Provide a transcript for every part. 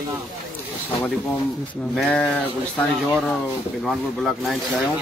असलकुम मैं गुलिसानी जौर पिलवानपुर ब्लॉक नाइन से आया हूँ।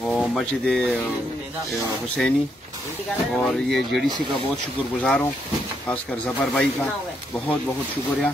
और मस्जिद हुसैनी। और ये जेडीसी का बहुत शुक्रगुजार हूँ खासकर जफ़र भाई का। बहुत बहुत शुक्रिया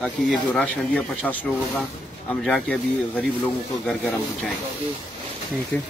ताकि ये जो राशन दिया पचास लोगों का हम जाके अभी गरीब लोगों को घर घर हम पहुँचाएँगे थैंक यू